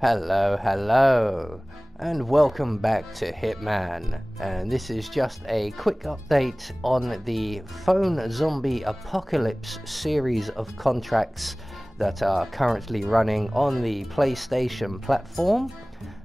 Hello, hello, and welcome back to Hitman. And this is just a quick update on the Phone Zombie Apocalypse series of contracts that are currently running on the PlayStation platform.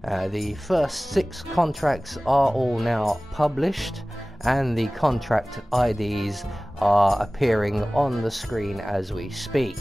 Uh, the first six contracts are all now published, and the contract IDs are appearing on the screen as we speak.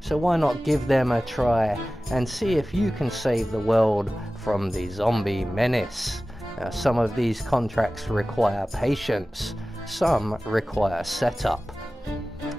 So why not give them a try and see if you can save the world from the zombie menace? Now, some of these contracts require patience, some require setup.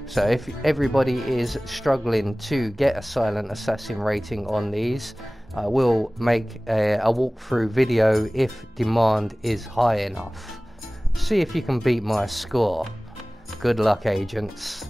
So if everybody is struggling to get a silent assassin rating on these, I will make a, a walkthrough video if demand is high enough. See if you can beat my score. Good luck agents.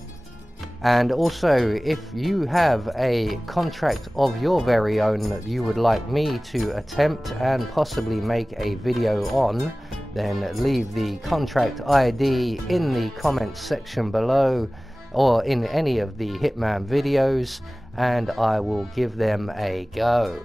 And also, if you have a contract of your very own that you would like me to attempt and possibly make a video on, then leave the contract ID in the comments section below or in any of the Hitman videos and I will give them a go.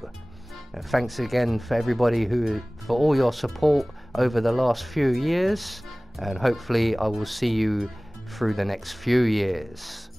Thanks again for everybody who for all your support over the last few years and hopefully I will see you through the next few years.